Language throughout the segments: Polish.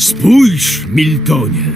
Spójrz, Miltonie.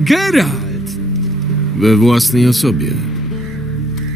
Geralt! We własnej osobie.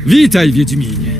Witaj, Wiedźminie.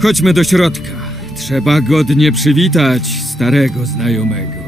Chodźmy do środka. Trzeba godnie przywitać starego znajomego.